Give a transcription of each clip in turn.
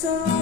taught me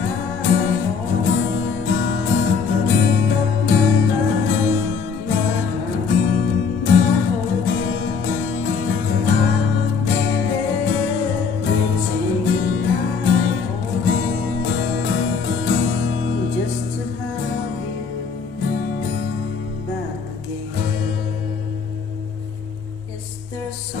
Is there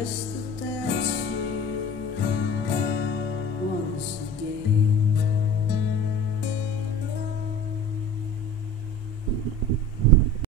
dias